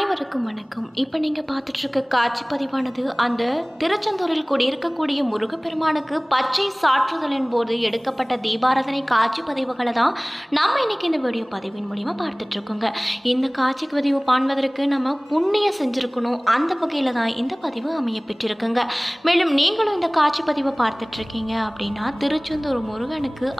அனைவருக்கும் வணக்கம். இப்போ நீங்கள் பார்த்துட்ருக்க காட்சி பதிவானது அந்த திருச்செந்தூரில் குடியிருக்கக்கூடிய முருகப்பெருமானுக்கு பச்சை சாற்றுதலின் போது எடுக்கப்பட்ட தீபாராதனை காட்சி பதிவுகளை தான் நம்ம இன்னைக்கு இந்த வீடியோ பதிவின் மூலிமா பார்த்துட்ருக்கோங்க. இந்த காட்சி பதிவு காண்பதற்கு நம்ம புண்ணியம் செஞ்சுருக்கணும். அந்த வகையில் தான் இந்த பதிவு அமைய பெற்றிருக்குங்க. மேலும் நீங்களும் இந்த காட்சி பதிவை பார்த்துட்ருக்கீங்க அப்படின்னா திருச்செந்தூர் முருகனுக்கு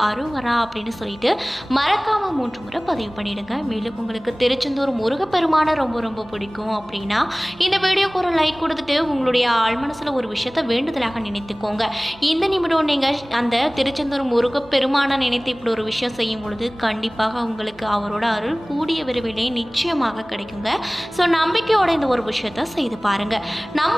அருவரா அப்படின்னு சொல்லிட்டு மறக்காமல் மூன்று முறை பதிவு பண்ணிவிடுங்க மேலும் உங்களுக்கு திருச்செந்தூர் முருகப்பெருமான ரொம்ப ரொம்ப பிடிக்கும் அப்படின்னா இந்த வீடியோக்கு ஒரு லைக் கொடுத்துட்டு உங்களுடைய ஆழ்மனசில் ஒரு விஷயத்த வேண்டுதலாக நினைத்துக்கோங்க. இந்த நிமிடம் நீங்கள் அந்த திருச்செந்தூர் முருகப்பெருமான நினைத்து இப்படி ஒரு விஷயம் செய்யும் பொழுது கண்டிப்பாக உங்களுக்கு அவரோட அருள் கூடிய விரைவிலே நிச்சயமாக கிடைக்குங்க. ஸோ நம்பிக்கையோட இந்த ஒரு விஷயத்த செய்து பாருங்க. நம்ம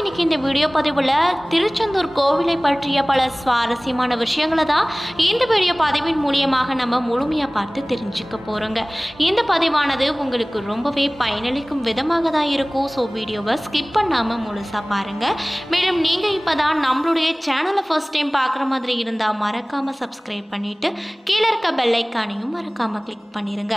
இன்னைக்கு இந்த வீடியோ பதிவில் திருச்செந்தூர் கோவிலை பற்றிய பல சுவாரஸ்யமான விஷயங்களை தான் இந்த வீடியோ பதிவின் மூலியமாக நம்ம முழுமையாக பார்த்து தெரிஞ்சுக்க போகிறோங்க இந்த பதிவானது உங்களுக்கு ரொம்பவே பயனளிக்கும் விதம் விதமாக தான் இருக்கும். ஸோ வீடியோவை ஸ்கிப் பண்ணாமல் முழுசாக பாருங்கள் மேலும் நீங்கள் இப்போ தான் நம்மளுடைய சேனலை ஃபர்ஸ்ட் டைம் பார்க்குற மாதிரி இருந்தால் மறக்காமல் சப்ஸ்கிரைப் பண்ணிவிட்டு கீழே இருக்க பெல்லைக்கானையும் மறக்காமல் கிளிக் பண்ணிடுங்க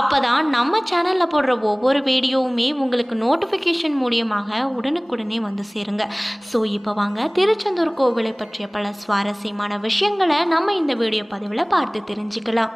அப்போ தான் நம்ம சேனலில் போடுற ஒவ்வொரு வீடியோவுமே உங்களுக்கு நோட்டிஃபிகேஷன் மூலியமாக உடனுக்குடனே வந்து சேருங்க. ஸோ இப்போ வாங்க. திருச்செந்தூர் கோவிலை பற்றிய பல சுவாரஸ்யமான விஷயங்களை நம்ம இந்த வீடியோ பதிவில் பார்த்து தெரிஞ்சுக்கலாம்.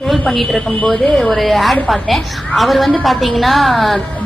ஸ்க்ரோல் பண்ணிட்டு இருக்கும்போது ஒரு ஆட் பார்த்தேன். அவர் வந்து பாத்தீங்கன்னா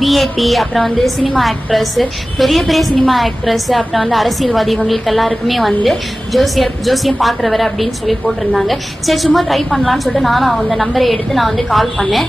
பிஏபி அப்புறம் வந்து சினிமா ஆக்ட்ரஸ் பெரிய பெரிய சினிமா ஆக்ட்ரஸ் அப்புறம் வந்து அரசியல்வாதி இவங்களுக்கு எல்லாருக்குமே வந்து ஜோசியர் ஜோசியம் பாக்குறவர் அப்படின்னு சொல்லி போட்டிருந்தாங்க. சரி சும்மா ட்ரை பண்ணலாம்னு சொல்லிட்டு நானும் அந்த நம்பரை எடுத்து நான் வந்து கால் பண்ணேன்.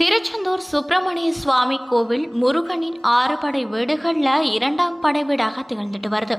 திருச்செந்தூர் சுப்பிரமணிய சுவாமி கோவில் முருகனின் ஆறு படை வீடுகளில் இரண்டாம் படை வீடாக திகழ்ந்துட்டு வருது.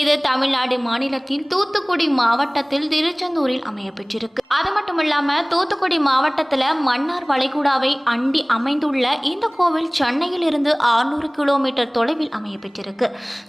இது தமிழ்நாடு மாநிலத்தில் தூத்துக்குடி மாவட்டத்தில் திருச்செந்தூரில் அமைய பெற்றிருக்கு. அது மட்டும் இல்லாமல் தூத்துக்குடி மாவட்டத்தில் மன்னார் வளைகுடாவை அண்டி அமைந்துள்ள இந்த கோவில் சென்னையில் இருந்து ஆறுநூறு கிலோமீட்டர் தொலைவில் அமைய பெற்றிருக்கு.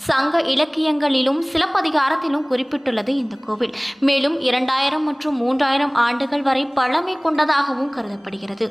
சங்க இலக்கியங்களிலும் சிலப்பதிகாரத்திலும் குறிப்பிட்டுள்ளது இந்த கோவில். மேலும் இரண்டாயிரம் மற்றும் மூன்றாயிரம் ஆண்டுகள் வரை பழமை கொண்டதாகவும் கருதப்படுகிறது.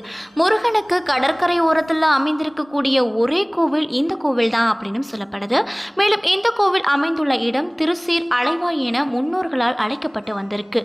முருகனுக்கு கடற்கரை ஓரத்தில் அமைந்திருக்கக்கூடிய ஒரே கோவில் இந்த கோவில் தான் அப்படின்னு சொல்லப்படுது. மேலும் இந்த கோவில் அமைந்துள்ள இடம் திருசீர் அலைவாய் என முன்னோர்களால் அழைக்கப்பட்டு வந்திருக்கு.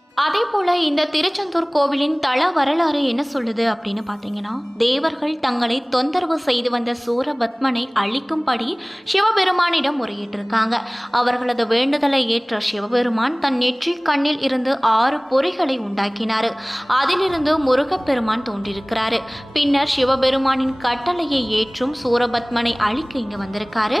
அதே போல இந்த திருச்செந்தூர் கோவிலின் தல வரலாறு என்ன சொல்லுது அப்படின்னு பார்த்தீங்கன்னா தேவர்கள் தங்களை தொந்தரவு செய்து வந்த சூரபத்மனை அழிக்கும்படி சிவபெருமானிடம் முறையிட்டிருக்காங்க. அவர்களது வேண்டுதலை ஏற்ற சிவபெருமான் தன் நெற்றி கண்ணில் இருந்து ஆறு பொறிகளை உண்டாக்கினார். அதிலிருந்து முருகப்பெருமான் தோன்றியிருக்கிறாரு. பின்னர் சிவபெருமானின் கட்டளையை ஏற்றும் சூரபத்மனை அழிக்க இங்கு வந்திருக்காரு.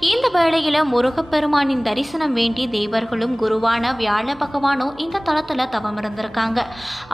இந்த வேளையில் முருகப்பெருமானின் தரிசனம் வேண்டி தேவர்களும் குருவான வியாழ பகவானும் இந்த தளத்தில் தவம் இருந்திருக்காங்க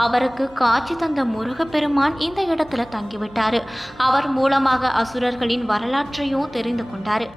அவருக்கு காட்சி தந்த முருகப்பெருமான் இந்த இடத்துல தங்கிவிட்டாரு. அவர் மூலமாக அசுரர்களின் வரலாற்றையும் தெரிந்து கொண்டாரு.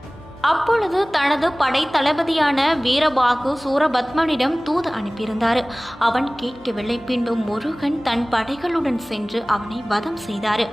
அப்பொழுது தனது படை தளபதியான வீரபாகு சூரபத்மனிடம் தூது அனுப்பியிருந்தார். அவன் கேட்கவில்லை. பின்பு முருகன் தன் படைகளுடன் சென்று அவனை வதம் செய்தார்.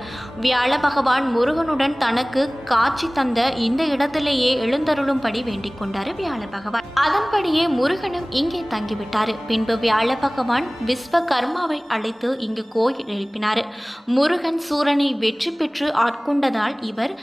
வியாழ பகவான் முருகனுடன் தனக்கு காட்சி தந்த இந்த இடத்திலேயே எழுந்தருளும்படி வேண்டிக் கொண்டார் வியாழ பகவான். அதன்படியே முருகனும் இங்கே தங்கிவிட்டார். பின்பு வியாழ பகவான் விஸ்வகர்மாவை அழைத்து இங்கு கோயில் எழுப்பினார். முருகன் சூரனை வெற்றி பெற்று ஆட்கொண்டதால் இவர்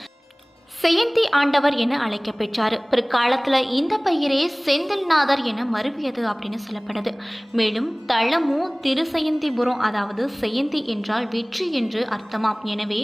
செயந்தி ஆண்டவர் என அழைக்கப்பெற்றார். பிற்காலத்தில் இந்த பெயரே செந்தில்நாதர் என மருவியது அப்படின்னு சொல்லப்படுது. மேலும் தளமும் திருசெயந்திபுரம் அதாவது செயந்தி என்றால் வெற்றி என்று அர்த்தமாம். எனவே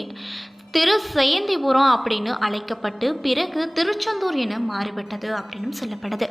திரு செயந்திபுரம் அப்படின்னு அழைக்கப்பட்டு பிறகு திருச்செந்தூர் என மாறிவிட்டது அப்படின்னு சொல்லப்படுது.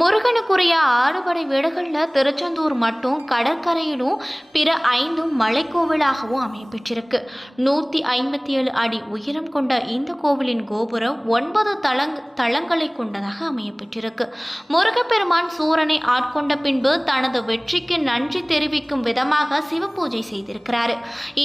முருகனுக்குரிய ஆறுபடை வீடுகளில் திருச்செந்தூர் மட்டும் கடற்கரையிலும் பிற ஐந்தும் மலைக்கோவிலாகவும் அமையப்பெற்றிருக்கு. நூற்றி ஐம்பத்தி ஏழு அடி உயரம் கொண்ட இந்த கோவிலின் கோபுரம் ஒன்பது தளங் தளங்களை கொண்டதாக அமையப்பெற்றிருக்கு. முருகப்பெருமான் சூரனை ஆட்கொண்ட பின்பு தனது வெற்றிக்கு நன்றி தெரிவிக்கும் விதமாக சிவபூஜை செய்திருக்கிறார்.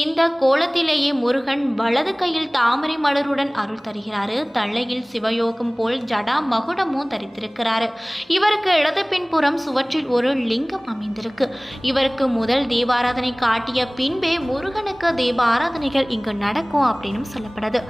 இந்த கோலத்திலேயே முருகன் வலது கை திருக்கையில் தாமரை மலருடன் அருள் தருகிறாரு. தள்ளையில் சிவயோகம் போல் ஜடா மகுடமும் தரித்திருக்கிறாரு. இவருக்கு இடது பின்புறம் சுவற்றில் ஒரு லிங்கம் அமைந்திருக்கு. இவருக்கு முதல் தீபாராதனை காட்டிய பின்பே முருகனுக்கு தீபாராதனைகள் இங்கு நடக்கும் அப்படின்னு சொல்லப்படுது.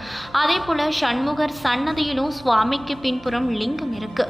அதே போல சண்முகர் சன்னதியிலும் சுவாமிக்கு பின்புறம் லிங்கம் இருக்கு.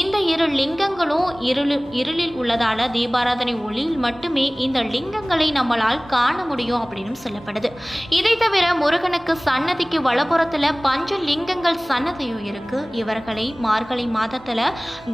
இந்த இரு லிங்கங்களும் இருளில் இருளில் உள்ளதால தீபாராதனை ஒளியில் மட்டுமே இந்த லிங்கங்களை நம்மளால் காண முடியும் அப்படின்னு சொல்லப்படுது. இதை தவிர முருகனுக்கு சன்னதிக்கு வலப்புறத்தில் பஞ்ச லிங்கங்கள் சன்னதியும் இருக்கு. இவர்களை மார்கழி மாதத்துல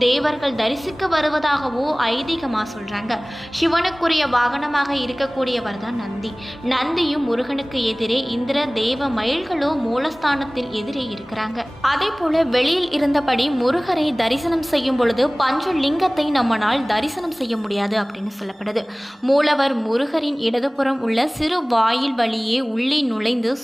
தேவர்கள் தரிசிக்க வருவதாகவோ ஐதீகமா சொல்றாங்க. சிவனுக்குரிய வாகனமாக இருக்கக்கூடியவர் தான் நந்தி. நந்தியும் முருகனுக்கு எதிரே இந்திர தேவ மயில்களும் மூலஸ்தானத்தில் எதிரே இருக்கிறாங்க. அதே போல வெளியில் இருந்தபடி முருகரை தரிசனம் செய்யும் பொழுது பஞ்ச லிங்கத்தை நம்மளால் தரிசனம் செய்ய முடியாது அப்படின்னு சொல்லப்படுது. மூலவர் முருகரின் இடதுபுறம் உள்ள சிறு வாயில் வழியே உள்ளே நுழைந்து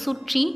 சுற்றி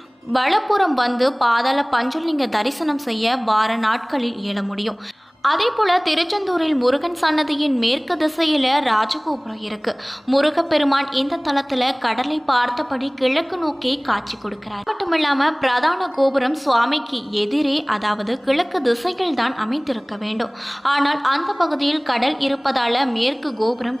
வலப்புறம் வந்து பாதாள பஞ்சலிங்க தரிசனம் செய்ய வார நாட்களில் இயல முடியும். அதே போல திருச்செந்தூரில் முருகன் சன்னதியின் மேற்கு திசையில ராஜகோபுரம் இருக்கு. முருகப்பெருமான் இந்த தளத்துல கடலை பார்த்தபடி கிழக்கு நோக்கி காட்சி கொடுக்கிறார். மட்டும் இல்லாம பிரதான கோபுரம் சுவாமிக்கு எதிரே அதாவது கிழக்கு திசையில் தான் அமைந்திருக்க வேண்டும். ஆனால் அந்த பகுதியில் கடல் இருப்பதால மேற்கு கோபுரம்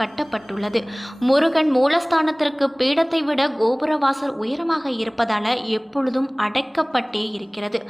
கட்டப்பட்டுள்ளது. முருகன் மூலஸ்தானத்திற்கு பீடத்தை விட கோபுரவாசல் உயரமாக இருப்பதால எப்பொழுதும் அடைக்கப்பட்டே இருக்கிறது.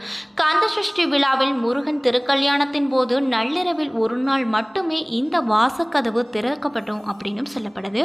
கந்த சஷ்டி விழாவில் முருகன் திருக்கல்யாணத்தின் போது நள்ளிரவில் ஒரு நாள் மட்டுமே இந்த வாசக்கதவு திறக்கப்படும் அப்படின்னும் சொல்லப்படுது.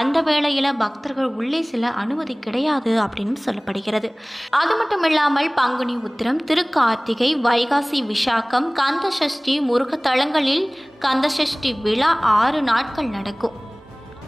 அந்த வேளையில் பக்தர்கள் உள்ளே செல்ல அனுமதி கிடையாது அப்படின்னு சொல்லப்படுகிறது. அது மட்டும் இல்லாமல் பங்குனி உத்திரம் திருக்கார்த்திகை வைகாசி விசாக்கம் கந்த சஷ்டி முருக தலங்களில் விழா ஆறு நாட்கள் நடக்கும்.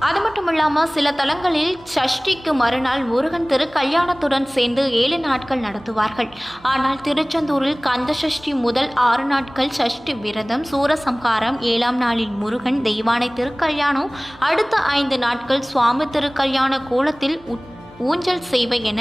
அது மட்டும் இல்லாமல் சில தலங்களில் சஷ்டிக்கு மறுநாள் முருகன் திருக்கல்யாணத்துடன் சேர்ந்து ஏழு நாட்கள் நடத்துவார்கள். ஆனால் திருச்செந்தூரில் கந்த சஷ்டி முதல் ஆறு நாட்கள் சஷ்டி விரதம் சூரசம்ஹாரம் ஏழாம் நாளில் முருகன் தெய்வானை திருக்கல்யாணம் அடுத்த ஐந்து நாட்கள் சுவாமி திருக்கல்யாண கோலத்தில் உட் ஊஞ்சல் சேவை என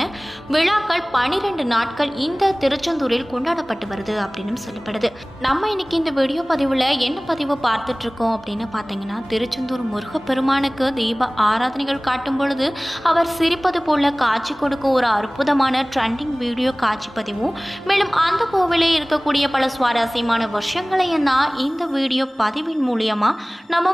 விழாக்கள் பனிரெண்டு நாட்கள் இந்த திருச்செந்தூரில் கொண்டாடப்பட்டு வருது அப்படின்னு சொல்லப்படுது. நம்ம இன்னைக்கு இந்த வீடியோ பதிவில் என்ன பதிவு பார்த்துட்ருக்கோம் அப்படின்னு பார்த்தீங்கன்னா திருச்செந்தூர் முருகப்பெருமானுக்கு தீப ஆராதனைகள் காட்டும் பொழுது அவர் சிரிப்பது போல காட்சி கொடுக்க ஒரு அற்புதமான ட்ரெண்டிங் வீடியோ காட்சி பதிவும் மேலும் அந்த கோவிலே இருக்கக்கூடிய பல சுவாரஸ்யமான விஷயங்களையும் தான் இந்த வீடியோ பதிவின் மூலியமாக நம்ம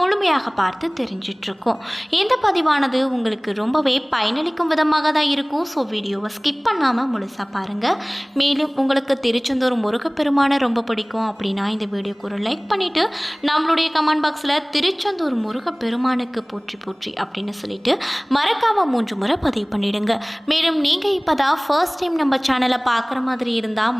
முழுமையாக பார்த்து தெரிஞ்சிட்ருக்கோம். இந்த பதிவானது உங்களுக்கு ரொம்பவே பயனளிக்கும் விதமாக தான் இருக்கும். ஸோ வீடியோவை ஸ்கிப் பண்ணாமல் முழுசாக பாருங்கள் மேலும் உங்களுக்கு திருச்செந்தூர் முருகப்பெருமானை ரொம்ப பிடிக்கும் அப்படின்னா இந்த வீடியோக்கு ஒரு லைக் பண்ணிவிட்டு நம்மளுடைய கமெண்ட் பாக்ஸில் திருச்செந்தூர் முருகப்பெருமானுக்கு போற்றி போற்றி அப்படின்னு சொல்லிட்டு மறக்காமல் மூன்று முறை பதிவு பண்ணிவிடுங்க மேலும் நீங்கள் இப்போ தான் ஃபர்ஸ்ட் டைம் நம்ம சேனலை பார்க்குற மாதிரி இருந்தால்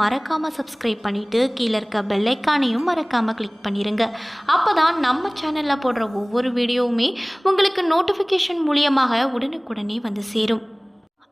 மறக்காமல் சப்ஸ்கிரைப் பண்ணிவிட்டு கீழே இருக்க பெல்லைக்கானையும் மறக்காமல் கிளிக் பண்ணிடுங்க அப்போ தான் நம்ம சேனலில் போடுற ஒவ்வொரு வீடியோவுமே உங்களுக்கு நோட்டிஃபிகேஷன் மூலியமாக உடனுக்குடனே வந்து சேரும்.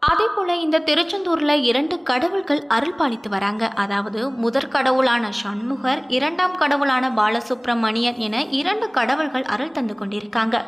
அதே போல இந்த திருச்செந்தூரில் இரண்டு கடவுள்கள் அருள் பாலித்து வராங்க. அதாவது முதற் கடவுளான சண்முகர் இரண்டாம் கடவுளான பாலசுப்ரமணியன் என இரண்டு கடவுள்கள் அருள் தந்து கொண்டிருக்காங்க.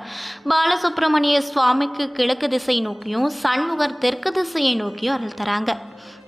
பாலசுப்ரமணிய சுவாமிக்கு கிழக்கு திசை நோக்கியும் சண்முகர் தெற்கு திசையை நோக்கியும் அருள் தராங்க.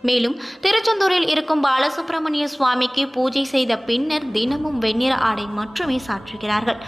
மேலும் திருச்செந்தூரில் இருக்கும் பாலசுப்ரமணிய சுவாமிக்கு பூஜை செய்த பின்னர் தினமும் வெண்ணிற ஆடை மட்டுமே சாற்றுகிறார்கள்.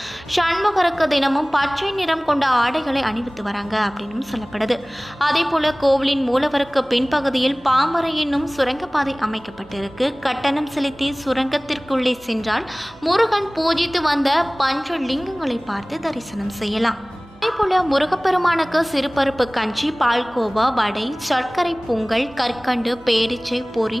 சண்முகருக்கு தினமும் பச்சை நிறம் கொண்ட ஆடைகளை அணிவித்து வராங்க அப்படின்னு சொல்லப்படுது. அதே போல கோவிலின் மூலவருக்கு பின்பகுதியில் பாம்பரை என்னும் சுரங்கப்பாதை அமைக்கப்பட்டிருக்கு. கட்டணம் செலுத்தி சுரங்கத்திற்குள்ளே சென்றால் முருகன் பூஜித்து வந்த பஞ்ச லிங்கங்களை பார்த்து தரிசனம் செய்யலாம். அதேபோல முருகப்பெருமானுக்கு சிறுபருப்பு கஞ்சி பால்கோவா வடை சர்க்கரை பொங்கல் கற்கண்டு பேரிச்சை பொரி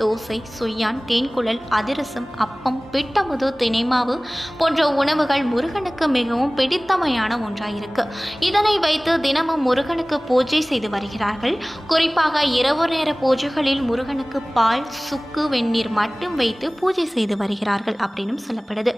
தோசை சுய்யான் தேன்குழல் அதிரசம் அப்பம் பிட்டமுது தினைமாவு போன்ற உணவுகள் முருகனுக்கு மிகவும் பிடித்தமையான ஒன்றாயிருக்கு. இதனை வைத்து தினமும் முருகனுக்கு பூஜை செய்து வருகிறார்கள். குறிப்பாக இரவு நேர பூஜைகளில் முருகனுக்கு பால் சுக்கு வெந்நீர் மட்டும் வைத்து பூஜை செய்து வருகிறார்கள் அப்படின்னு சொல்லப்படுது.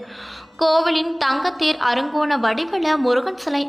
கோவிலின் தங்கத்தேர் அருங்கோண வடிவில் முருகன் சிலை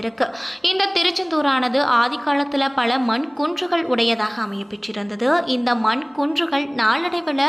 அமைக்கப்பட்டிருக்கு இந்த திருச்செந்தூரானது ஆதிகாலத்தில் பல மண் குன்றுகள் உடையதாக அமைய பெற்றிருந்தது இந்த மண் குன்றுகள் நாளடைவில்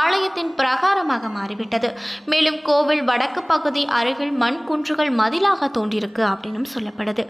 ஆலயத்தின் பிரகாரமாக மாறிவிட்டது. மேலும் கோவில் வடக்கு பகுதி அருகில் மண் குன்றுகள் மதிலாக தோன்றியிருக்கு அப்படின்னு சொல்லப்படுது.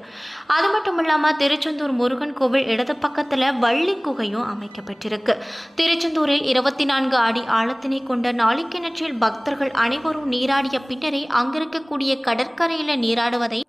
அது மட்டும் இல்லாமல் திருச்செந்தூர் முருகன் கோவில் இடது பக்கத்தில் வள்ளி குகையும் அமைக்கப்பட்டிருக்கு திருச்செந்தூரில் இருபத்தி நான்கு அடி ஆழத்தினை கொண்ட நாளிக்கிணற்றில் பக்தர்கள் அனைவரும் நீராடிய பின்னரே அங்கிருக்கக்கூடிய கடற்கரையில் நீராடுவதை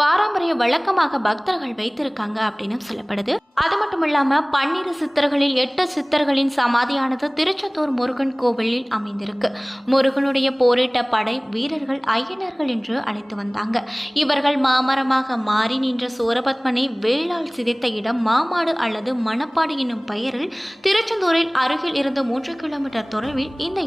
பாரம்பரிய வழக்கமாக பக்தர்கள் வைத்திருக்காங்க அப்படின்னு சொல்லப்படுது. அது மட்டும் இல்லாமல் பன்னிரு சித்தர்களில் எட்டு சித்தர்களின் சமாதியானது திருச்செந்தூர் முருகன் கோவிலில் அமைந்திருக்கு. முருகனுடைய போரிட்ட படை வீரர்கள் ஐயனர்கள் என்று அழைத்து வந்தாங்க. இவர்கள் மாமரமாக மாறி நின்ற சூரபத்மனை வேளால் சிதைத்த இடம் மாமாடு அல்லது மணப்பாடு என்னும் பெயரில் திருச்செந்தூரில் அருகில் இருந்து மூன்று கிலோமீட்டர் தொலைவில் இந்த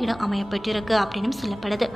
இடம் அமையப்பட்டிருக்கு அப்படின்னு சொல்லப்படுது.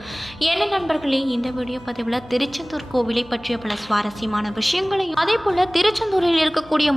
என்ன நண்பர்களே இந்த வீடியோ பதிவில் திருச்செந்தூர் கோவிலை பற்றிய பல சுவாரஸ்யமான விஷயங்களையும் அதே போல திருச்செந்தூரில் இருக்கக்கூடிய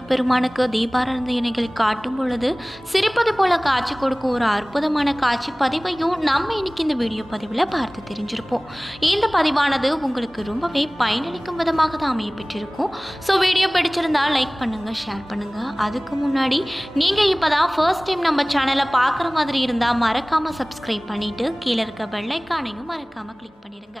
தீபாரந்த தீபாராதனைகளை காட்டும் பொழுது சிரிப்பது போல காட்சி கொடுக்கும் ஒரு அற்புதமான காட்சி பதிவையும் நம்ம இன்னைக்கு இந்த வீடியோ பதிவில் பார்த்து தெரிஞ்சிருப்போம். இந்த பதிவானது உங்களுக்கு ரொம்பவே பயனளிக்கும் விதமாக தான் அமைய பெற்றிருக்கும் ஸோ வீடியோ பிடிச்சிருந்தால் லைக் பண்ணுங்க ஷேர் பண்ணுங்க. அதுக்கு முன்னாடி நீங்க இப்பதான் ஃபர்ஸ்ட் டைம் நம்ம சேனலை பார்க்குற மாதிரி இருந்தால் மறக்காம சப்ஸ்கிரைப் பண்ணிட்டு கீழே இருக்க பெல்லைக்கானையும் மறக்காம கிளிக் பண்ணிடுங்க